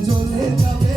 জ্বলে যাবে